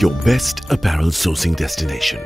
your best apparel sourcing destination.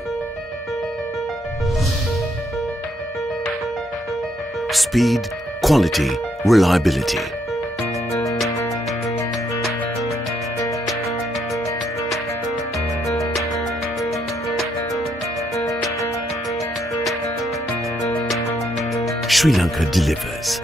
Speed, quality, reliability. Sri Lanka delivers.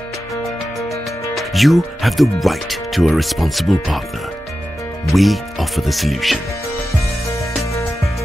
You have the right to a responsible partner. We offer the solution.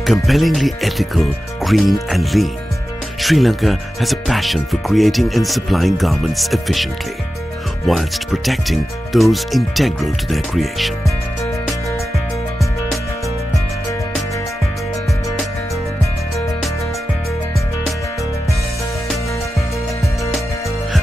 Compellingly ethical, green and lean, Sri Lanka has a passion for creating and supplying garments efficiently, whilst protecting those integral to their creation.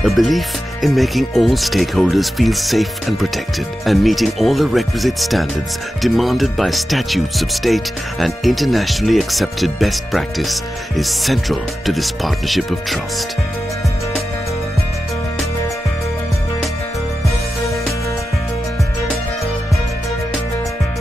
A belief in making all stakeholders feel safe and protected and meeting all the requisite standards demanded by statutes of state and internationally accepted best practice is central to this partnership of trust.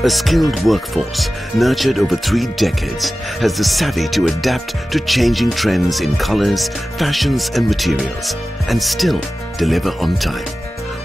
A skilled workforce, nurtured over three decades, has the savvy to adapt to changing trends in colors, fashions and materials, and still deliver on time.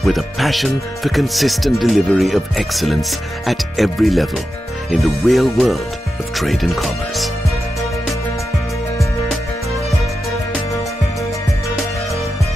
With a passion for consistent delivery of excellence at every level in the real world of trade and commerce.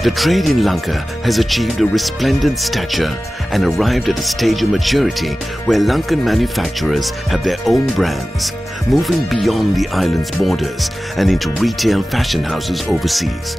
The trade in Lanka has achieved a resplendent stature and arrived at a stage of maturity where Lankan manufacturers have their own brands, moving beyond the island's borders and into retail fashion houses overseas,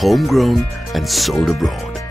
homegrown and sold abroad.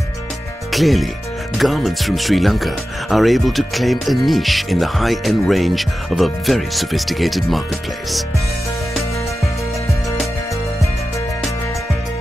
Clearly, garments from Sri Lanka are able to claim a niche in the high-end range of a very sophisticated marketplace.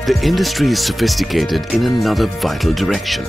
The industry is sophisticated in another vital direction,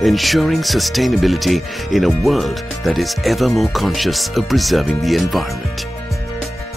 ensuring sustainability in a world that is ever more conscious of preserving the environment.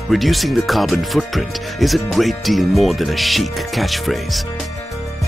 Reducing the carbon footprint is a great deal more than a chic catchphrase.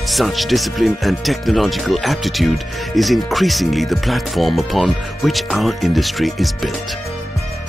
Such discipline and technological aptitude is increasingly the platform upon which our industry is built.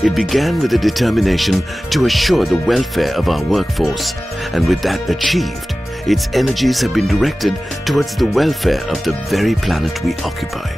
It began with a determination to assure the welfare of our workforce, and with that achieved, its energies have been directed towards the welfare of the very planet we occupy.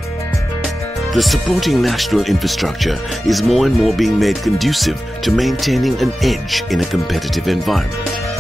The supporting national infrastructure is more and more being made conducive to maintaining an edge in a competitive environment.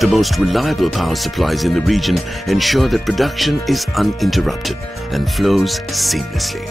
The most reliable power supplies in the region ensure that production is uninterrupted and flows seamlessly.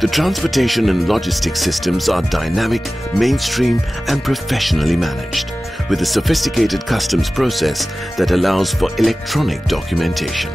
The transportation and logistics systems are dynamic, mainstream and professionally managed with a sophisticated customs process that allows for electronic documentation.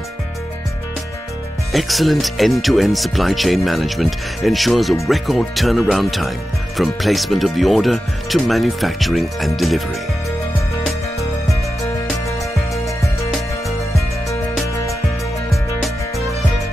Excellent end-to-end -end supply chain management ensures a record turnaround time from placement of the order to manufacturing and delivery.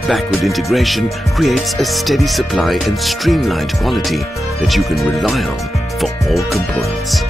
Backward integration creates a steady supply and streamlined quality that you can rely on for all components.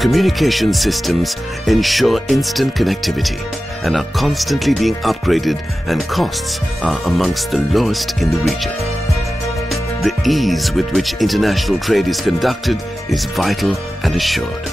Communication systems ensure instant connectivity and are constantly being upgraded and costs are amongst the lowest in the region. The ease with which international trade is conducted is vital and assured.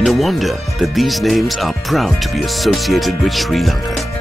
No wonder that these names are proud to be associated with Sri Lanka.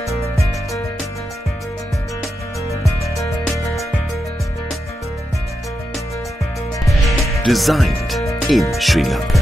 Designed in Sri Lanka.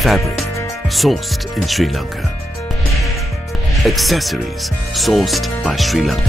Fabric sourced in Sri Lanka. Accessories sourced by Sri Lanka.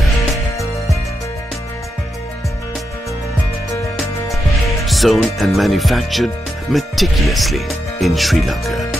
Sewn and manufactured meticulously in Sri Lanka.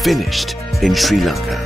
Finished in Sri Lanka.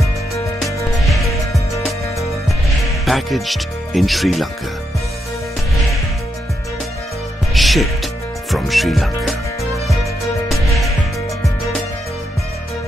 Packaged in Sri Lanka from Sri Lanka.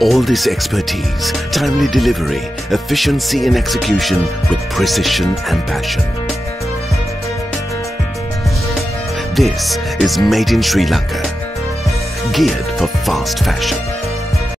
All this expertise, timely delivery, efficiency in execution with precision and passion. This is made in Sri Lanka, geared for fast fashion.